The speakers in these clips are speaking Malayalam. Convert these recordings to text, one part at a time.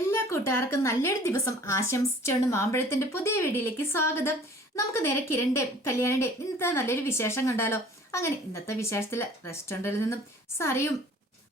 എല്ലാ കൂട്ടുകാർക്കും നല്ലൊരു ദിവസം ആശംസിച്ചുകൊണ്ട് മാമ്പഴത്തിന്റെ പുതിയ വീഡിയോയിലേക്ക് സ്വാഗതം. നമുക്ക് നേരെ കിരണ്ടേ കല്യാണിന്റെ ഇന്നത്തെ നല്ലൊരു വിശേഷം കണ്ടാലോ? അങ്ങനെ ഇന്നത്തെ വിശേഷത്തിൽ റെസ്റ്റോറന്റിൽ നിന്നും സറിയും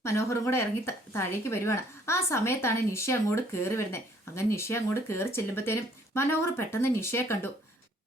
മനോഹറും കൂടെ ഇറങ്ങി താഴേക്ക് വരുവാണ്. ആ സമയത്താണ് നിഷ അങ്ങോട്ട് കയറി വരുന്നത് അങ്ങനെ നിഷ അങ്ങോട്ട് കയറി ചെല്ലുമ്പോഴത്തേനും മനോഹർ പെട്ടെന്ന് നിഷയെ കണ്ടു.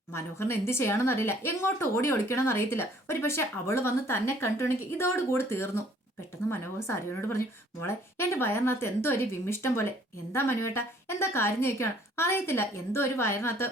മനോഹറിന് എന്ത് ചെയ്യണമെന്നറിയില്ല. എങ്ങോട്ട് ഓടി ഒളിക്കണമെന്ന് അറിയത്തില്ല. ഒരു പക്ഷെ അവൾ വന്ന് തന്നെ കണ്ടിട്ടുണ്ടെങ്കിൽ ഇതോടുകൂടി തീർന്നു. പെട്ടെന്ന് മനോഹർ സാരിയോനോട് പറഞ്ഞു മോളെ എന്റെ വയറിനകത്ത് എന്തോ ഒരു വിമിഷ്ടം പോലെ. എന്താ മനുവേട്ട? എന്താ കാര്യം ചോദിക്കുകയാണ് അറിയത്തില്ല. എന്തോ ഒരു വയറിനകത്ത്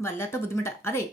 വല്ലാത്ത ബുദ്ധിമുട്ട. അതെ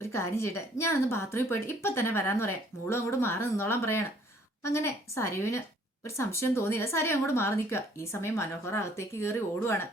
ഒരു കാര്യം ചെയ്യട്ടെ. ഞാനൊന്ന് ബാത്റൂമിൽ പോയിട്ട് ഇപ്പൊ തന്നെ വരാന്ന് പറയാം. മോളും അങ്ങോട്ട് മാറി നിന്നോളാൻ പറയാണ്. അങ്ങനെ സരുവിന് ഒരു സംശയം തോന്നിയില്ല. സരു അങ്ങോട്ട് മാറി നിൽക്കുക. ഈ സമയം മനോഹർ അകത്തേക്ക് കയറി ഓടുവാണ്.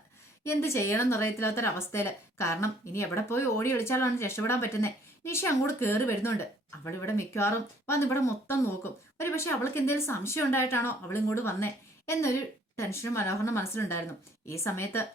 എന്ത് ചെയ്യണം എന്നറിയത്തില്ലാത്തൊരവസ്ഥയിൽ കാരണം ഇനി എവിടെ പോയി ഓടി ഒളിച്ചാലാണ് രക്ഷപ്പെടാൻ പറ്റുന്നത് നിഷ അങ്ങോട്ട് കയറി വരുന്നുണ്ട്. അവൾ ഇവിടെ മിക്കവാറും വന്ന് ഇവിടെ മൊത്തം നോക്കും. ഒരു പക്ഷെ അവൾക്ക് എന്തെങ്കിലും സംശയം ഉണ്ടായിട്ടാണോ അവൾ ഇങ്ങോട്ട് വന്നേ എന്നൊരു ടെൻഷനും മനോഹറിന്റെ മനസ്സിലുണ്ടായിരുന്നു. ഈ സമയത്ത്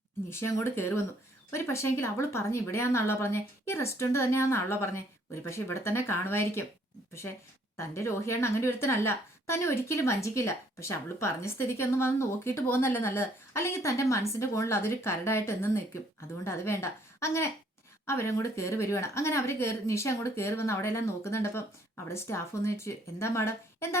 നിഷ അങ്ങോട്ട് കയറി വന്നു. ഒരു പക്ഷേങ്കിൽ അവൾ പറഞ്ഞു ഇവിടെയാണെന്നാണല്ലോ പറഞ്ഞേ. ഈ റെസ്റ്റോറന്റ് തന്നെയാണെന്നാണല്ലോ പറഞ്ഞേ. ഒരു പക്ഷെ ഇവിടെ തന്നെ കാണുമായിരിക്കും. പക്ഷെ തന്റെ രോഹിയാണ് അങ്ങനെ ഒരുത്തനല്ല. തന്നെ ഒരിക്കലും വഞ്ചിക്കില്ല. പക്ഷെ അവൾ പറഞ്ഞ സ്ഥിതിക്ക് ഒന്നും വന്ന് നോക്കിയിട്ട് പോകുന്നല്ലേ നല്ലത്. അല്ലെങ്കിൽ തന്റെ മനസ്സിന്റെ കോണിൽ അതൊരു കരടായിട്ട് എന്നും നിൽക്കും. അതുകൊണ്ട് അത് വേണ്ട. അങ്ങനെ അവരങ്ങോട്ട് കയറി വരുവാണ്. അങ്ങനെ അവർ കയറി നിഷ അങ്ങോട്ട് കയറി വന്ന് അവിടെ എല്ലാം നോക്കുന്നുണ്ട്. അപ്പം അവിടെ സ്റ്റാഫ് ഒന്ന് വെച്ച് എന്താ മാഡം? എന്താ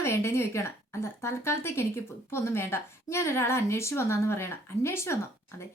വേണ്ടേന്ന് ചോദിക്കണം അല്ല തൽക്കാലത്തേക്ക് എനിക്ക് ഇപ്പൊ ഒന്നും വേണ്ട. ഞാൻ ഒരാളെ അന്വേഷിച്ച് വന്നാന്ന് പറയണം. അന്വേഷിച്ച് വന്നോ? അതെ.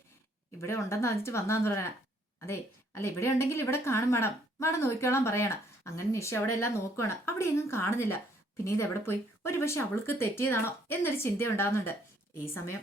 ഇവിടെ ഉണ്ടെന്ന് അറിഞ്ഞിട്ട് വന്നാന്ന് പറയണം. അതെ. അല്ല ഇവിടെ ഉണ്ടെങ്കിൽ ഇവിടെ കാണും മാഡം. മാഡം നോക്കിക്കോളാൻ പറയണം. അങ്ങനെ നിഷ അവിടെ എല്ലാം നോക്കുവാണ്. അവിടെ എങ്ങും കാണുന്നില്ല. പിന്നെ ഇത് എവിടെ പോയി? ഒരു പക്ഷെ അവൾക്ക് തെറ്റിയതാണോ എന്നൊരു ചിന്ത ഉണ്ടാകുന്നുണ്ട് ഈ സമയം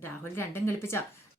രാഹുൽ രണ്ടും കളിപ്പിച്ച.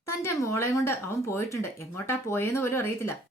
തന്റെ മോളെ കൊണ്ട് അവൻ പോയിട്ടുണ്ട്. എങ്ങോട്ടാ പോയെന്ന് പോലും അറിയത്തില്ല.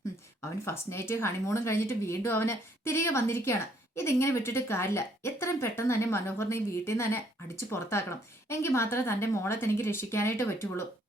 അവൻ ഫസ്റ്റ് നൈറ്റ് ഹണിമൂണും കഴിഞ്ഞിട്ട് വീണ്ടും അവന് തിരികെ വന്നിരിക്കുകയാണ്. ഇതിങ്ങനെ വിട്ടിട്ട് കാര്യമില്ല. എത്രയും പെട്ടെന്ന് തന്നെ മനോഹറിനെ ഈ വീട്ടിൽ നിന്ന് തന്നെ അടിച്ചു പുറത്താക്കണം. എങ്കിൽ മാത്രമേ തന്റെ മോളെ തനിക്ക് രക്ഷിക്കാനായിട്ട് പറ്റുള്ളൂ.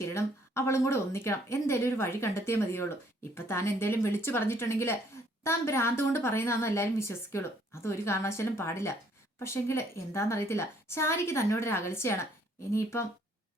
കിരണം അവളും കൂടെ ഒന്നിക്കണം. എന്തേലും ഒരു വഴി കണ്ടെത്തിയേ മതിയുള്ളൂ. ഇപ്പൊ താൻ എന്തേലും വിളിച്ചു പറഞ്ഞിട്ടുണ്ടെങ്കിൽ താൻ ഭ്രാന്ത് കൊണ്ട് പറയുന്നതാണെന്ന് എല്ലാവരും വിശ്വസിക്കുള്ളൂ. അത് ഒരു കാരണവശാലും പാടില്ല. പക്ഷെങ്കിൽ എന്താണെന്നറിയത്തില്ല ശാരിക്ക് തന്നോടൊരു അകൽച്ചയാണ്. ഇനിയിപ്പം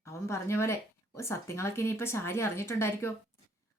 അവൻ പറഞ്ഞ പോലെ സത്യങ്ങളൊക്കെ ഇനിയിപ്പം ശാരി അറിഞ്ഞിട്ടുണ്ടായിരിക്കോ?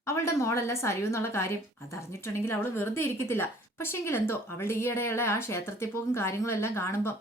അവളുടെ മോളല്ല സരിയു എന്നുള്ള കാര്യം. അതറിഞ്ഞിട്ടുണ്ടെങ്കിൽ അവൾ വെറുതെ ഇരിക്കത്തില്ല. പക്ഷെങ്കിൽ എന്തോ അവളുടെ ഈയിടെയുള്ള ആ ക്ഷേത്രത്തിൽ പോകും കാര്യങ്ങളെല്ലാം കാണുമ്പം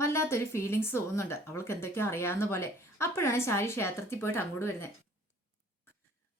വല്ലാത്തൊരു ഫീലിങ്സ് തോന്നുന്നുണ്ട്. അവൾക്ക് എന്തൊക്കെയോ അറിയാവുന്ന പോലെ. അപ്പോഴാണ് ശാരി ക്ഷേത്രത്തിൽ പോയിട്ട് അങ്ങോട്ട് വരുന്നത്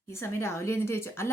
ഈ സമയം രാവിലെ എന്നിട്ട് ചോദിച്ചു അല്ല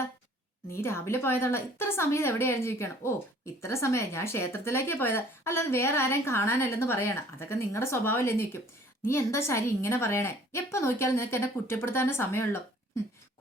നീ രാവിലെ പോയതല്ല ഇത്ര സമയം എവിടെയായിരുന്നു? ചോദിക്കണം ഓ ഇത്ര സമയം ഞാൻ ക്ഷേത്രത്തിലേക്കേ പോയത്. അല്ലാതെ വേറെ ആരെയും കാണാനല്ലെന്ന് പറയണം. അതൊക്കെ നിങ്ങളുടെ സ്വഭാവമല്ലെന്ന് ചോദിക്കും. നീ എന്താ ശരി ഇങ്ങനെ പറയണേ? എപ്പൊ നോക്കിയാലും നിനക്ക് എന്നെ കുറ്റപ്പെടുത്താൻ സമയമുള്ളൂ.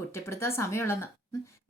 കുറ്റപ്പെടുത്താൻ സമയമുള്ളെന്ന്.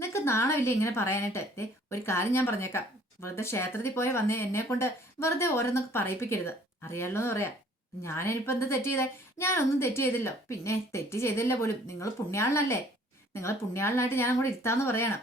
നിനക്ക് നാണമില്ല ഇങ്ങനെ പറയാനായിട്ട്? ഒരു കാര്യം ഞാൻ പറഞ്ഞേക്കാം. വെറുതെ ക്ഷേത്രത്തിൽ പോയി വന്നേ എന്നെ കൊണ്ട് വെറുതെ ഓരോന്നൊക്കെ പറയിപ്പിക്കരുത്. അറിയാലോ എന്ന് പറയാം. ഞാനിപ്പോ എന്താ തെറ്റ് ചെയ്തേ? ഞാനൊന്നും തെറ്റ് ചെയ്തില്ല. പിന്നെ തെറ്റ് ചെയ്തില്ല പോലും. നിങ്ങൾ പുണ്യാളനല്ലേ? നിങ്ങൾ പുണ്യാളനായിട്ട് ഞാൻ കൂടെ ഇരുത്താന്ന് പറയണം.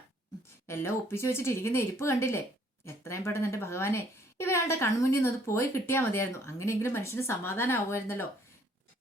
എല്ലാം ഒപ്പിച്ചു വെച്ചിട്ട് ഇരിക്കുന്ന ഇരിപ്പ് കണ്ടില്ലേ? എത്രയും പെട്ടെന്ന് എന്റെ ഭഗവാനെ ഇവയാളുടെ കൺമുന്നിൽ നിന്ന് പോയി കിട്ടിയാൽ മതിയായിരുന്നു. അങ്ങനെയെങ്കിലും മനുഷ്യന് സമാധാനം ആവുമായിരുന്നല്ലോ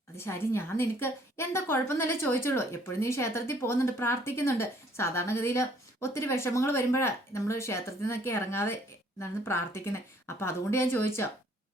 അത് ശരി ഞാൻ നിനക്ക് എന്താ കുഴപ്പമെന്നല്ലേ ചോദിച്ചുള്ളൂ. എപ്പോഴും നീ ക്ഷേത്രത്തിൽ പോകുന്നുണ്ട് പ്രാർത്ഥിക്കുന്നുണ്ട്. സാധാരണഗതിയിൽ ഒത്തിരി വിഷമങ്ങൾ വരുമ്പോഴാണ് നമ്മൾ ക്ഷേത്രത്തിൽ നിന്നൊക്കെ ഇറങ്ങാതെ നടന്ന് പ്രാർത്ഥിക്കുന്നത് അപ്പൊ അതുകൊണ്ട് ഞാൻ ചോദിച്ചോ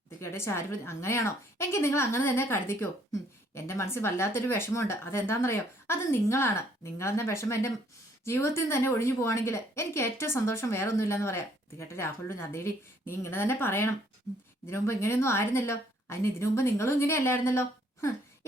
ഇത് കേട്ട ശാരി അങ്ങനെയാണോ? എങ്കിൽ നിങ്ങൾ അങ്ങനെ തന്നെ കരുതിക്കോ. എന്റെ മനസ്സിൽ വല്ലാത്തൊരു വിഷമമുണ്ട്. അതെന്താണെന്നറിയോ? അത് നിങ്ങളാണ്. നിങ്ങളെന്ന വിഷമം എന്റെ ജീവിതത്തിൽ തന്നെ ഒഴിഞ്ഞു പോവാണെങ്കിൽ എനിക്ക് ഏറ്റവും സന്തോഷം വേറെ ഒന്നുമില്ലെന്ന് പറയാം. ഇത് കേട്ട രാഹുലിനും അതേടി നീ ഇങ്ങനെ തന്നെ പറയണം. ഇതിനു മുമ്പ് ഇങ്ങനെയൊന്നും ആയിരുന്നല്ലോ. അതിന് ഇതിനു മുമ്പ് നിങ്ങളും ഇങ്ങനെയല്ലായിരുന്നല്ലോ.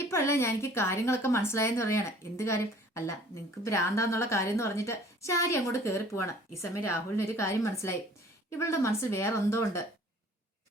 ഇപ്പോഴല്ലേ ഞാൻ എനിക്ക് കാര്യങ്ങളൊക്കെ മനസ്സിലായെന്ന് പറയാണ്. എന്ത് കാര്യം? അല്ല നിങ്ങൾക്ക് ഭ്രാന്താന്നുള്ള കാര്യം എന്ന് പറഞ്ഞിട്ട് ശാരി അങ്ങോട്ട് കയറി പോവാണ്. ഈ സമയം രാഹുലിന് ഒരു കാര്യം മനസ്സിലായി. ഇവളുടെ മനസ്സിൽ വേറെ എന്തോ ഉണ്ട്.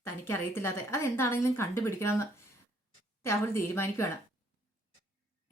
തനിക്കറിയത്തില്ലാതെ അതെന്താണെങ്കിലും കണ്ടുപിടിക്കണമെന്ന് രാഹുൽ തീരുമാനിക്കുകയാണ്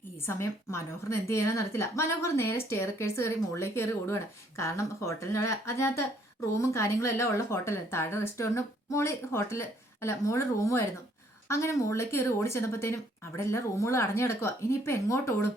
ഈ സമയം മനോഹറിന് എന്ത് ചെയ്യാനോ നടത്തില്ല. മനോഹർ നേരെ സ്റ്റെയർ കേഴ്സ് കയറി മുകളിലേക്ക് കയറി ഓടുകയാണ് കാരണം ഹോട്ടലിനുള്ള അതിനകത്ത് റൂമും കാര്യങ്ങളും എല്ലാം ഉള്ള ഹോട്ടലാണ് താഴെ റെസ്റ്റോറന്റും മോളി ഹോട്ടൽ അല്ല മോൾ റൂമും ആയിരുന്നു. അങ്ങനെ മുകളിലേക്ക് കയറി ഓടി ചെന്നപ്പോഴത്തേനും അവിടെ എല്ലാ റൂമുകളും അടഞ്ഞു കിടക്കുക ഇനിയിപ്പോൾ എങ്ങോട്ട് ഓടും?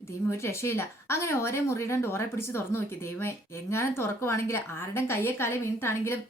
ദൈവം ഒരു രക്ഷയില്ല. അങ്ങനെ ഓരോ മുറിയുടെ ഡോറെ പിടിച്ച് തുറന്നു നോക്കി. ദൈവമേ എങ്ങാനും തുറക്കുവാണെങ്കിൽ ആരുടെ കയ്യെ കാലം വീണിട്ടാണെങ്കിലും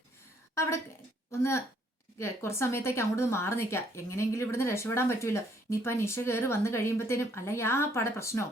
അവിടെ ഒന്ന് കുറച്ച് സമയത്തേക്ക് അങ്ങോട്ട് മാറി നിൽക്കാം എങ്ങനെയെങ്കിലും ഇവിടുന്ന് രക്ഷപ്പെടാൻ പറ്റൂല. ഇനിയിപ്പോൾ ആ നിശ കയറി വന്നു കഴിയുമ്പോഴത്തേനും അല്ല ആ പട പ്രശ്നമോ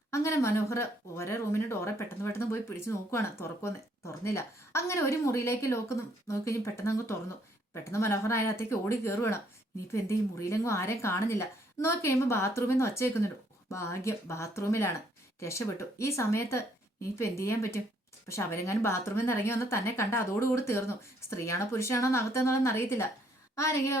അങ്ങനെ മനോഹർ ഓരോ റൂമിന് ഡോറെ പെട്ടെന്ന് പെട്ടെന്ന് പോയി പിടിച്ച് നോക്കുവാണ്. തുറക്കുമെന്ന് തുറന്നില്ല. അങ്ങനെ ഒരു മുറിയിലേക്ക് ലോക്ക് നോക്കി പെട്ടെന്ന് അങ്ങ് തുറന്നു. പെട്ടെന്ന് മനോഹരൻ അതിനകത്തേക്ക് ഓടി കയറുവാണ് ഇനിയിപ്പോൾ എന്റെ ഈ മുറിയിലെങ്ങും ആരെയും കാണുന്നില്ല. നോക്കി കഴിയുമ്പോൾ ബാത്റൂമിൽ നിന്ന് ഒച്ച വെക്കുന്നുണ്ട് ഭാഗ്യം ബാത്റൂമിലാണ് രക്ഷപ്പെട്ടു. ഈ സമയത്ത് ഇനിയിപ്പോൾ എന്ത് ചെയ്യാൻ പറ്റും? പക്ഷെ അവരെങ്ങാനും ബാത്റൂമിൽ നിന്ന് ഇറങ്ങി വന്ന് തന്നെ കണ്ട അതോടുകൂടി തീർന്നു. സ്ത്രീയാണോ പുരുഷനാണോ നകത്തെന്നുള്ളതെന്ന് അറിയത്തില്ല. ആരെങ്കിലും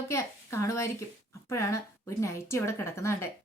ഒക്കെ കാണുമായിരിക്കും. അപ്പോഴാണ് ഒരു നൈറ്റി ഇവിടെ കിടക്കുന്നുണ്ടേ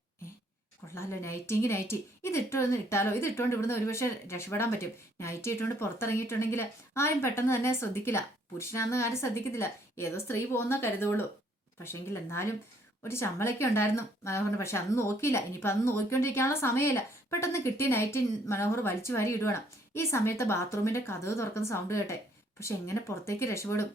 കൊള്ളാലോ. നൈറ്റിങ് നൈറ്റി ഇത് ഇട്ടൊന്ന് ഇട്ടാലോ? ഇത് ഇട്ടുകൊണ്ട് ഇവിടുന്ന് ഒരുപക്ഷെ രക്ഷപ്പെടാൻ പറ്റും. നൈറ്റി ഇട്ടുകൊണ്ട് പുറത്തിറങ്ങിയിട്ടുണ്ടെങ്കിൽ ആരും പെട്ടെന്ന് തന്നെ ശ്രദ്ധിക്കില്ല. പുരുഷനാന്ന് ആരും ശ്രദ്ധിക്കത്തില്ല. ഏതോ സ്ത്രീ പോകുന്ന കരുതുള്ളൂ. പക്ഷെങ്കിൽ എന്നാലും ഒരു ശമ്പളൊക്കെ ഉണ്ടായിരുന്നു മനോഹറിന്. പക്ഷെ അന്ന് നോക്കിയില്ല. ഇനിയിപ്പോൾ അന്ന് നോക്കിക്കൊണ്ടിരിക്കാനുള്ള സമയമില്ല. പെട്ടെന്ന് കിട്ടിയ നൈറ്റ് മനോഹർ വലിച്ചു വാരി ഇടുവാണ്. ഈ സമയത്ത് ബാത്റൂമിന്റെ കഥവ് തുറക്കുന്ന സൗണ്ട് കേട്ടെ. പക്ഷെ എങ്ങനെ പുറത്തേക്ക് രക്ഷപ്പെടും?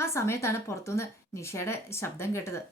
ആ സമയത്താണ് പുറത്തുനിന്ന് നിഷയുടെ ശബ്ദം കേട്ടത്.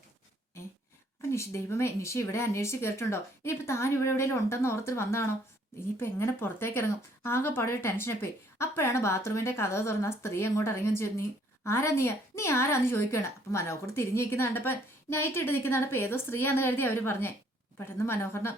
ഏ? അപ്പൊ നിഷ ദൈവമേ നിഷ ഇവിടെ അന്വേഷിച്ച് കേട്ടിട്ടുണ്ടോ? ഇനിയിപ്പോ താൻ ഇവിടെ എവിടെയെങ്കിലും ഉണ്ടെന്ന് ഓർത്തിൽ വന്നാണോ ഇനിയിപ്പോ എങ്ങനെ പുറത്തേക്ക് ഇറങ്ങും? ആകെ പടയ ടെൻഷനൊക്കെ അപ്പോഴാണ് ബാത്റൂമിന്റെ കഥ തുറന്ന ആ സ്ത്രീ അങ്ങോട്ട് ഇറങ്ങി ചെയ്തു. നീ ആരാ നീ? നീ ആരാന്ന് ചോദിക്കുകയാണ്. അപ്പൊ മനോഹർ തിരിഞ്ഞു നിൽക്കുന്ന കണ്ടപ്പോ നൈറ്റ് ഇട്ട് നിൽക്കുന്ന കണ്ടപ്പോ ഏതോ സ്ത്രീയാന്ന് കരുതി അവർ പറഞ്ഞേ. പെട്ടെന്ന് മനോഹറിന്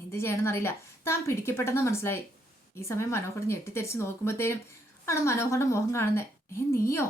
എന്ത് ചെയ്യണമെന്ന് അറിയില്ല. താൻ പിടിക്കപ്പെട്ടെന്ന് മനസ്സിലായി. ഈ സമയം മനോഹർ ഞെട്ടിത്തെരിച്ച് നോക്കുമ്പോഴത്തേനും ആണ് മനോഹറിന്റെ മുഖം കാണുന്നത് ഏ നീയോ?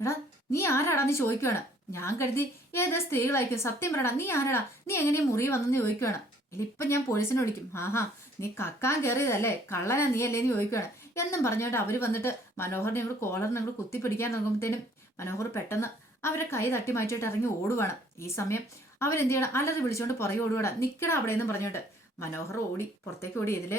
എടാ നീ ആരാടാന്ന് നീ ചോദിക്കുവാണ് ഞാൻ കരുതി ഏതാ സ്ത്രീകളായിരിക്കും? സത്യം പറയടാ നീ ആരാടാ? നീ എങ്ങനെ മുറി വന്നെന്ന് ചോദിക്കുവാണ് ഇല്ല ഇപ്പൊ ഞാൻ പോലീസിനെ വിളിക്കും. ആഹാ നീ കക്കാൻ കയറിയതല്ലേ? കള്ളനാ നീ അല്ലേ എന്ന് ചോദിക്കുകയാണ് എന്നും പറഞ്ഞിട്ട് അവർ വന്നിട്ട് മനോഹറിനെ ഇവിടെ കോളറിനെ കുത്തി കുത്തിപ്പിടിക്കാൻ നോക്കുമ്പോഴത്തേനും മനോഹർ പെട്ടെന്ന് അവരെ കൈ തട്ടി മാറ്റിയിട്ട് ഇറങ്ങി ഓടുവാണ്. ഈ സമയം അവരെന്ത് ചെയ്യണം അലറി വിളിച്ചുകൊണ്ട് പുറകെ ഓടുവാണ്. നിക്കട അവിടെ എന്ന് പറഞ്ഞോട്ട് മനോഹർ ഓടി പുറത്തേക്ക് ഓടി. ഇതിലെ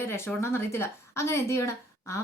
രക്ഷപ്പെടണമെന്ന് അറിയത്തില്ല. അങ്ങനെ എന്ത് ചെയ്യണം? ആ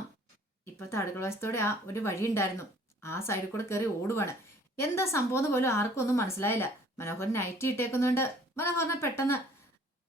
ഇപ്പോഴത്തെ അടുക്കള വശത്തോടെ ആ ഒരു വഴി ഉണ്ടായിരുന്നു. ആ സൈഡിൽ കൂടെ കയറി ഓടുവാണ്. എന്താ സംഭവം എന്ന് പോലും ആർക്കും ഒന്നും മനസ്സിലായില്ല. മനോഹർ നൈറ്റി ഇട്ടേക്കുന്നുണ്ട് മനോഹറിനെ പെട്ടെന്ന്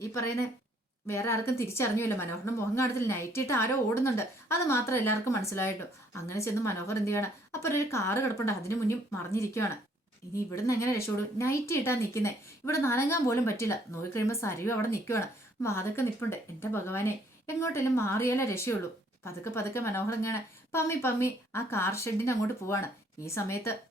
ഈ പറയുന്ന വേറെ ആർക്കും തിരിച്ചറിഞ്ഞില്ല. മനോഹറിന്റെ മുഖം കാണത്തില്ല. നൈറ്റ് ഇട്ട് ആരോ ഓടുന്നുണ്ട്. അത് മാത്രം എല്ലാവർക്കും മനസ്സിലായിട്ടു. അങ്ങനെ ചെന്ന് മനോഹർ എന്ത് ചെയ്യണം? അപ്പൊ ഒരു കാറ് കിടപ്പുണ്ട്. അതിന് മുന്നിൽ മറിഞ്ഞിരിക്കുവാണ്. ഇനി ഇവിടുന്ന് എങ്ങനെ രക്ഷപ്പെടും? നൈറ്റ് ഇട്ടാ നിൽക്കുന്നേ ഇവിടെ നനങ്ങാൻ പോലും പറ്റില്ല. നോക്കിക്കഴിയുമ്പോൾ സരിവ് അവിടെ നിൽക്കുകയാണ് വാതൊക്കെ നിൽപ്പുണ്ട് എന്റെ ഭഗവാനെ എങ്ങോട്ടെങ്കിലും മാറിയാലേ രക്ഷയുള്ളൂ. പതുക്കെ പതുക്കെ മനോഹർ ഇങ്ങനെ പമ്മി പമ്മി ആ കാർ ഷെഡിന് അങ്ങോട്ട് പോവാണ്. ഈ സമയത്ത്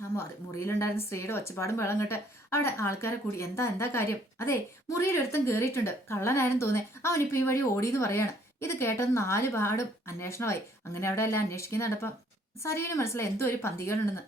ആ മുറി മുറിയിലുണ്ടായിരുന്ന സ്ത്രീയുടെ ഒച്ചപ്പാടും വെള്ളം കേട്ട് അവിടെ ആൾക്കാരെ കൂടി എന്താ എന്താ കാര്യം? അതെ മുറിയിൽ കയറിയിട്ടുണ്ട് കള്ളനായിരുന്നു തോന്നേ അവനിപ്പോ ഈ വഴി ഓടിയെന്ന് പറയാണ്. ഇത് കേട്ടത് നാല് പാടും അന്വേഷണമായി. അങ്ങനെ അവിടെ എല്ലാം അന്വേഷിക്കുന്ന നടപ്പം സരീന് മനസ്സിലായി എന്തോ ഒരു പന്തികളുണ്ടെന്ന്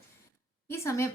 ഈ സമയം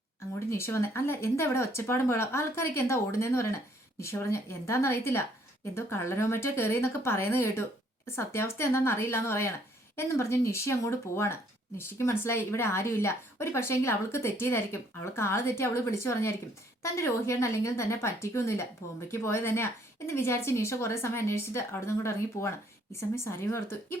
അങ്ങോട്ട് നിഷ വന്നേ അല്ല എന്താ ഇവിടെ ഒച്ചപ്പാടും വേളം ആൾക്കാരൊക്കെ എന്താ ഓടുന്നതെന്ന് പറയണേ? നിഷ പറഞ്ഞ എന്താണെന്ന് അറിയത്തില്ല. എന്തോ കള്ളനോ മറ്റോ കയറിയെന്നൊക്കെ പറയുന്നത് കേട്ടു. സത്യാവസ്ഥ എന്താണെന്ന് അറിയില്ല എന്ന് പറയാണ്. എന്നും പറഞ്ഞ് നിഷ അങ്ങോട്ട് പോവാണ്. നിഷിക്ക് മനസ്സിലായി ഇവിടെ ആരുമില്ല. ഒരു പക്ഷേങ്കിൽ അവൾക്ക് തെറ്റിയതായിരിക്കും. അവൾക്ക് ആൾ തെറ്റി അവൾ വിളിച്ചു പറഞ്ഞായിരിക്കും. തന്റെ രോഹിയാണ് അല്ലെങ്കിൽ തന്നെ പറ്റിക്കൊന്നുമില്ല. ബോംബയ്ക്ക് പോയത് തന്നെയാ എന്ന് വിചാരിച്ച് നിഷ കുറെ സമയം അന്വേഷിച്ചിട്ട് അവിടെ നിന്നും കൂടെ ഇറങ്ങി പോവാണ്. ഈ സമയം സരിവ് ഓർത്തു ഈ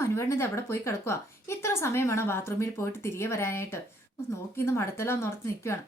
മനുവേണ്ണ ഇത് എവിടെ പോയി കിടക്കുക ഇത്ര സമയം വേണം ബാത്റൂമിൽ പോയിട്ട് തിരികെ വരാനായിട്ട്. നോക്കി ഇന്ന് മടത്തലോ എന്നോർത്ത് നിൽക്കുകയാണ്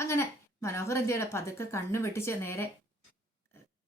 അങ്ങനെ മനോഹർ എന്തിയുടെ പതുക്കെ കണ്ണു വെട്ടിച്ച് നേരെ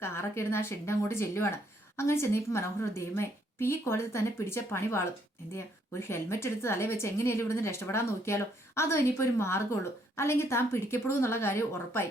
കാറൊക്കെ ഇടുന്ന ആ ഷെഡ് അങ്ങോട്ട് ചെല്ലുവാണ്. അങ്ങനെ ചെന്നിപ്പോ മനോഹർ ദൈവമേ പി കോളേജിൽ തന്നെ പിടിച്ച പണി വാളും. എന്ത് ഒരു ഹെൽമെറ്റ് എടുത്ത് തലയിൽ വെച്ച് എങ്ങനെയാലും ഇവിടുന്ന് രക്ഷപ്പെടാൻ നോക്കിയാലോ? അതോ ഇനിയിപ്പോ ഒരു മാർഗമുള്ളൂ അല്ലെങ്കിൽ താൻ പിടിക്കപ്പെടും എന്നുള്ള കാര്യം ഉറപ്പായി.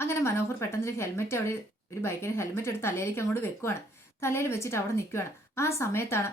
അങ്ങനെ മനോഹർ പെട്ടെന്ന് ഒരു ഹെൽമെറ്റ് അവിടെ ഒരു ബൈക്കിന് ഹെൽമെറ്റ് എടുത്ത് തലയിലേക്ക് അങ്ങോട്ട് വെക്കുവാണ്. തലയിൽ വെച്ചിട്ട് അവിടെ നിൽക്കുവാണ് ആ സമയത്താണ്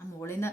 ആ മുകളിൽ നിന്ന്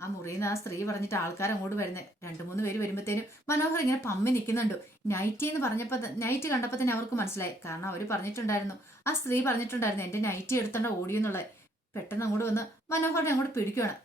ആ മുറിയിൽ നിന്ന് ആ സ്ത്രീ പറഞ്ഞിട്ട് ആൾക്കാർ അങ്ങോട്ട് വരുന്നത്. രണ്ടു മൂന്ന് പേര് വരുമ്പോഴത്തേനും മനോഹർ ഇങ്ങനെ പമ്മി നിൽക്കുന്നുണ്ട് നൈറ്റി എന്ന് പറഞ്ഞപ്പോൾ നൈറ്റ് കണ്ടപ്പോൾ തന്നെ അവർക്ക് മനസ്സിലായി. കാരണം അവർ പറഞ്ഞിട്ടുണ്ടായിരുന്നു. ആ സ്ത്രീ പറഞ്ഞിട്ടുണ്ടായിരുന്നു എന്റെ നൈറ്റി എടുത്തോണ്ട് ഓടിയെന്നുള്ളത് പെട്ടെന്ന് അങ്ങോട്ട് വന്ന് മനോഹരനെ അങ്ങോട്ട് പിടിക്കുകയാണ്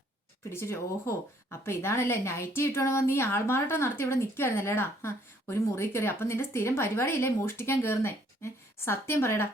പിടിച്ചിട്ട് ഓഹോ അപ്പൊ ഇതാണല്ലേ നൈറ്റി വന്ന് നീ ആൾമാറാട്ടം നടത്തി ഇവിടെ നിൽക്കുവായിരുന്നല്ലേടാ ആ, ഒരു മുറി കയറി. അപ്പൊ നിന്റെ സ്ഥിരം പരിപാടിയില്ലേ മോഷ്ടിക്കാൻ കയറുന്നേ സത്യം പറയടാ.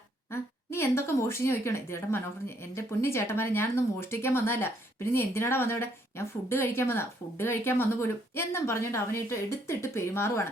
നീ എന്തൊക്കെ മോഷ്ടിച്ച് ചോദിക്കണം ഇതേടെ മനോഹരൻ എന്റെ പൊന്നി ചേട്ടന്മാരെ ഞാനൊന്നും മോഷ്ടിക്കാൻ വന്നതല്ല. പിന്നെ നീ എന്തിനാടാ വന്നവിടെ ഞാൻ ഫുഡ് കഴിക്കാൻ വന്നാ ഫുഡ് കഴിക്കാൻ വന്നു പോലും. എന്നും പറഞ്ഞുകൊണ്ട് അവനായിട്ട് എടുത്തിട്ട് പെരുമാറുവാണ്.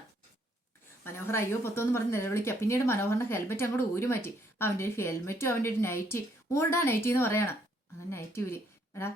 മനോഹർ അയ്യോ പൊത്തോന്ന് പറഞ്ഞ് നിലവിളിക്കുക പിന്നീട് മനോഹറിന്റെ ഹെൽമെറ്റ് അങ്ങോട്ട് ഊരി മാറ്റി അവന്റെ ഒരു ഹെൽമെറ്റും അവന്റെ ഒരു നൈറ്റി ഓൾഡാ നൈറ്റി എന്ന് പറയണം. അങ്ങനെ നൈറ്റ് ഊരി. എടാ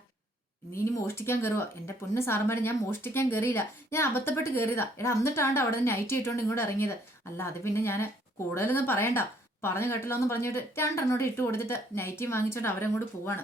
നീ ഇനി മോഷ്ടിക്കാൻ കയറുക എന്റെ പൊന്ന് സാറന്മാരെ ഞാൻ മോഷ്ടിക്കാൻ കയറിയില്ല ഞാൻ അബദ്ധപ്പെട്ട് കയറിയതാ എടാ എന്നിട്ടാണ്ട് അവിടെ നൈറ്റ് ഇട്ടുകൊണ്ട് ഇങ്ങോട്ട് ഇറങ്ങിയത്. അല്ല അത് പിന്നെ ഞാൻ കൂടുതലൊന്നും പറയണ്ട. പറഞ്ഞു കേട്ടല്ലോ പറഞ്ഞിട്ട് രണ്ടെണ്ണോട് ഇട്ട് കൊടുത്തിട്ട് നൈറ്റി വാങ്ങിച്ചോണ്ട് അവരങ്ങോട്ട് പോവാണ്.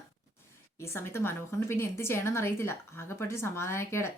ഈ സമയത്ത് മനോഹറിന് പിന്നെ എന്ത് ചെയ്യണമെന്ന് അറിയത്തില്ല. ആകെപ്പെട്ട് സമാധാനക്കേട്.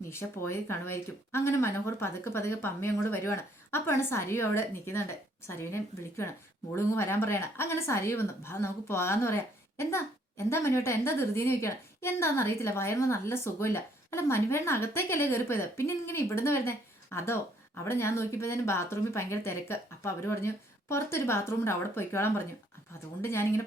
നിഷ പോയി കാണുമായിരിക്കും അങ്ങനെ മനോഹർ പതുക്കെ പതുക്കെ പമ്മി അങ്ങോട്ട് വരുവാണ്. അപ്പോഴാണ് സരിയു അവിടെ നിൽക്കുന്നുണ്ട്. സരിയുവിനെ വിളിക്കുവാണ്. മോളിങ്ങ് വരാൻ പറയണം. അങ്ങനെ സരിയു വന്നു. നമുക്ക് പോകാന്ന് പറയാം. എന്താ? എന്താ മനുവേട്ട എന്താ ധൃതിന്ന് ചോദിക്കണം. എന്താന്ന് അറിയത്തില്ല വയറിന് നല്ല സുഖമില്ല. അല്ല മനുവേണ്ണ അകത്തേക്കല്ലേ കയറിപ്പോയത്? പിന്നെ ഇങ്ങനെ ഇവിടുന്ന് വരുന്നേ? അതോ അവിടെ ഞാൻ നോക്കിയപ്പോഴത്തേനും ബാത്റൂമിൽ ഭയങ്കര തിരക്ക്. അപ്പൊ അവർ പറഞ്ഞു പുറത്തൊരു ബാത്റൂം ഉണ്ട് അവിടെ പോയിക്കോളാൻ പറഞ്ഞു. അപ്പൊ അതുകൊണ്ട് ഞാൻ ഇങ്ങനെ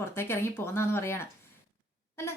പുറത്തേക്ക് ഇറങ്ങി പോന്നാന്ന് പറയാണ്. അല്ല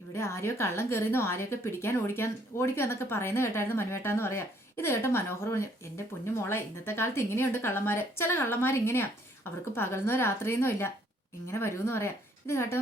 ഇവിടെ ആരെയോ കള്ളം കയറിയെന്നോ ആരെയൊക്കെ പിടിക്കാൻ ഓടിക്കാൻ ഓടിക്കുക എന്നൊക്കെ പറയുന്നത് കേട്ടായിരുന്നു മനുവേട്ടാന്ന് പറയാ. ഇത് കേട്ട മനോഹർ പറഞ്ഞു എന്റെ പൊന്നു മോളെ ഇന്നത്തെ കാലത്ത് ഇങ്ങനെയുണ്ട് കള്ളന്മാര്. ചില കള്ളന്മാർ ഇങ്ങനെയാ അവർക്ക് പകലെന്നോ രാത്രിയെന്നോ ഇല്ല. ഇങ്ങനെ വരുമെന്ന് പറയാ. ഇത് കേട്ടോ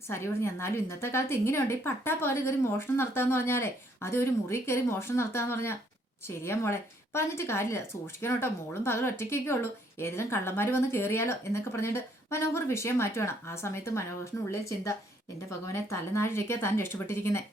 സരി പറഞ്ഞു എന്നാലും ഇന്നത്തെ കാലത്ത് ഇങ്ങനെയുണ്ട്. ഈ പട്ടാ പകൽ കയറി മോഷണം നടത്താന്ന് പറഞ്ഞാലേ അത് ഒരു മുറി കയറി മോഷണം നടത്താന്ന് പറഞ്ഞാൽ ശരിയാ മോളെ. പറഞ്ഞിട്ട് കാര്യമില്ല. സൂക്ഷിക്കണം കേട്ടോ. മോളും പകൽ ഒറ്റയ്ക്കൊക്കെ ഉള്ളൂ. ഏതെങ്കിലും കള്ളന്മാർ വന്ന് കയറിയാലോ എന്നൊക്കെ പറഞ്ഞിട്ട് മനോഹർ വിഷയം മാറ്റുവാണ്. ആ സമയത്ത് മനോഹറിന് ഉള്ളിൽ ചിന്ത എന്റെ ഭഗവാനെ തലനാഴിലേക്കാ താൻ രക്ഷപ്പെട്ടിരിക്കുന്നത്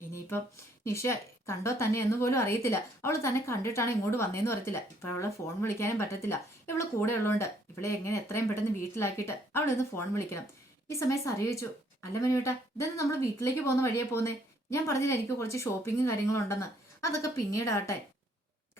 ഇനിയിപ്പം നിഷ കണ്ടോ തന്നെ എന്ന് പോലും അറിയത്തില്ല. അവൾ തന്നെ കണ്ടിട്ടാണ് ഇങ്ങോട്ട് വന്നതെന്ന് പറയത്തില്ല. ഇപ്പൊ അവളെ ഫോൺ വിളിക്കാനും പറ്റത്തില്ല. ഇവൾ കൂടെ ഉള്ളതുകൊണ്ട് ഇവളെ എങ്ങനെ എത്രയും പെട്ടെന്ന് വീട്ടിലാക്കിയിട്ട് അവളെ ഫോൺ വിളിക്കണം. ഈ സമയം സറി ചോദിച്ചു അല്ല മനുവേട്ടാ ഇതെന്ന് നമ്മൾ വീട്ടിലേക്ക് പോകുന്ന വഴിയെ പോകുന്നേ? ഞാൻ പറഞ്ഞില്ല എനിക്ക് കുറച്ച് ഷോപ്പിങ്ങും കാര്യങ്ങളും ഉണ്ടെന്ന്. അതൊക്കെ പിന്നീടാട്ടെ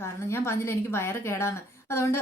കാരണം ഞാൻ പറഞ്ഞില്ല എനിക്ക് വയറ് കേടാന്ന്. അതുകൊണ്ട്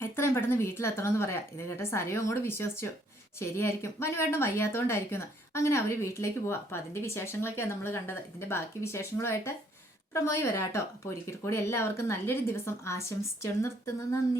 എത്രയും പെട്ടെന്ന് വീട്ടിലെത്തണം എന്ന് പറയാം. ഇത് കേട്ട സരയോ അങ്ങോട്ട് വിശ്വസിച്ചോ. ശരിയായിരിക്കും. മനുവേട്ടൻ വയ്യാത്തോണ്ടായിരിക്കും അങ്ങനെ അവർ വീട്ടിലേക്ക് പോവാം. അപ്പൊ അതിന്റെ വിശേഷങ്ങളൊക്കെയാണ് നമ്മൾ കണ്ടത്. ഇതിന്റെ ബാക്കി വിശേഷങ്ങളുമായിട്ട് പ്രമോയി വരാട്ടോ. അപ്പോൾ ഒരിക്കൽ കൂടി എല്ലാവർക്കും നല്ലൊരു ദിവസം ആശംസിച്ചു നിർത്തുന്നു. നന്ദി.